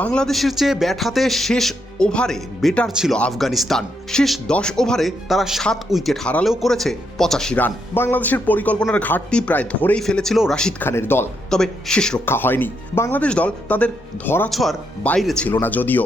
বাংলাদেশের চেয়ে ব্যাট হাতে শেষ ওভারে বেটার ছিল আফগানিস্তান। শেষ দশ ওভারে তারা সাত উইকেট হারালেও করেছে পঁচাশি রান। বাংলাদেশের পরিকল্পনার ঘাটতি প্রায় ধরেই ফেলেছিল রাশিদ খানের দল, তবে শেষ রক্ষা হয়নি। বাংলাদেশ দল তাদের ধরাছোঁয়ার বাইরে ছিল না যদিও।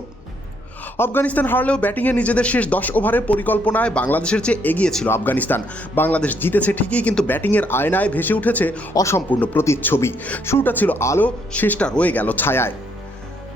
আফগানিস্তান হারলেও ব্যাটিংয়ে নিজেদের শেষ দশ ওভারে পরিকল্পনায় বাংলাদেশের চেয়ে এগিয়ে ছিল আফগানিস্তান। বাংলাদেশ জিতেছে ঠিকই, কিন্তু ব্যাটিংয়ের আয়নায় ভেসে উঠেছে অসম্পূর্ণ প্রতিচ্ছবি। শুরুটা ছিল আলো, শেষটা রয়ে গেল ছায়ায়।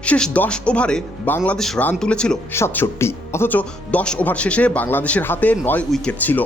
শেষ দশ ওভারে বাংলাদেশ রান তুলেছিল সাতষট্টি। অথচ দশ ওভার শেষে বাংলাদেশের হাতে নয় উইকেট ছিল।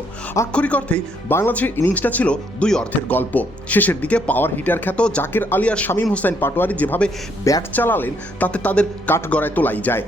আক্ষরিক অর্থেই বাংলাদেশের ইনিংসটা ছিল দুই অর্ধের গল্প। শেষের দিকে পাওয়ার হিটার খ্যাত জাকির আলী আর শামীম হোসেন পাটোয়ারি যেভাবে ব্যাট চালালেন, তাতে তাদের কাঠগড়ায় তোলাই যায়।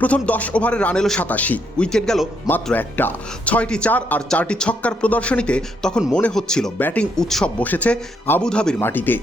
প্রথম দশ ওভারে রান এলো সাতাশি, উইকেট গেল মাত্র একটা। ছয়টি চার আর চারটি ছক্কার প্রদর্শনীতে তখন মনে হচ্ছিল ব্যাটিং উৎসব বসেছে আবুধাবির মাটিতে।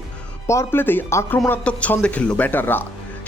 পাওয়ার প্লেতেই আক্রমণাত্মক ছন্দে খেলল ব্যাটাররা।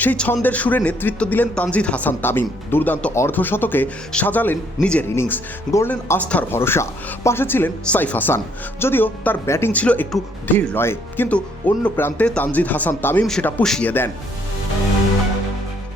সেই ছন্দের সুরে নেতৃত্ব দিলেন তানজিদ হাসান তামিম। দুর্দান্ত অর্ধশতকে সাজালেন নিজের ইনিংস, গড়লেন আস্থার ভরসা। পাশে ছিলেন সাইফ হাসান। যদিও তার ব্যাটিং ছিল একটু ধীর লয়ে, কিন্তু অন্য প্রান্তে তানজিদ হাসান তামিম সেটা পুষিয়ে দেন।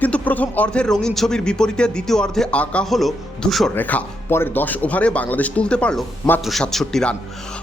কিন্তু প্রথম অর্ধের রঙিন ছবির বিপরীতে দ্বিতীয় অর্ধে আঁকা হলো ধূসর রেখা। পরের দশ ওভারে বাংলাদেশ তুলতে পারল মাত্র সাতষট্টি রান।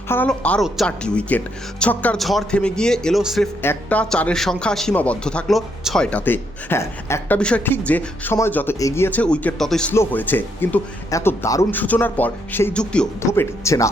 হারালো আরও চারটি উইকেট। ছক্কার ঝড় থেমে গিয়ে এলো স্রেফ একটা, চারের সংখ্যা সীমাবদ্ধ থাকল ছয়টাতে। হ্যাঁ একটা বিষয় ঠিক যে, সময় যত এগিয়েছে, উইকেট ততই স্লো হয়েছে। কিন্তু এত দারুণ সূচনার পর সেই যুক্তিও ধোপে টিকছে না।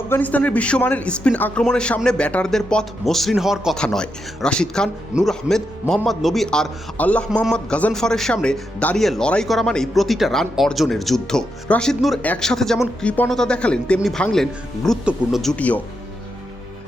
আফগানিস্তানের বিশ্বমানের স্পিন আক্রমণের সামনে ব্যাটারদের পথ মসৃণ হওয়ার কথা নয়। রাশিদ খান, নূর আহমেদ, মোহাম্মদ নবী আর আল্লাহ মোহাম্মদ গাজানফারের সামনে দাঁড়িয়ে লড়াই করা মানেই প্রতিটা রান অর্জনের যুদ্ধ। রাশিদ নূর একসাথে যেমন কৃপণতা দেখালেন, তেমনি ভাঙলেন গুরুত্বপূর্ণ জুটিও।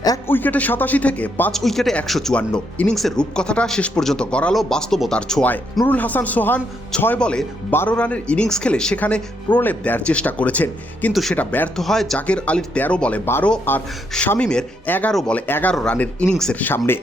এক উইকেটে সাতাশি থেকে পাঁচ উইকেটে একশো চুয়ান্ন। ইনিংসের রূপকথাটা শেষ পর্যন্ত গড়ালো বাস্তবতার ছোঁয়ায়। নুরুল হাসান সোহান ছয় বলে বারো রানের ইনিংস খেলে সেখানে প্রলেপ দেওয়ার চেষ্টা করেছেন। কিন্তু সেটা ব্যর্থ হয় জাকের আলীর তেরো বলে বারো আর শামিমের এগারো বলে এগারো রানের ইনিংসের সামনে।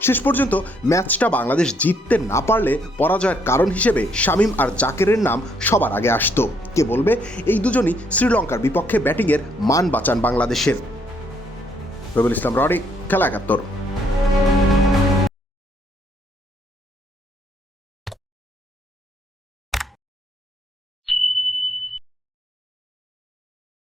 শেষ পর্যন্ত ম্যাচটা বাংলাদেশ জিততে না পারলে পরাজয়ের কারণ হিসেবে শামিম আর জাকেরের নাম সবার আগে আসতো। কে বলবে? এই দুজনই শ্রীলঙ্কার বিপক্ষে ব্যাটিংয়ের মান বাঁচান বাংলাদেশের। রবিউল ইসলাম রডি খেলা একাত্তর।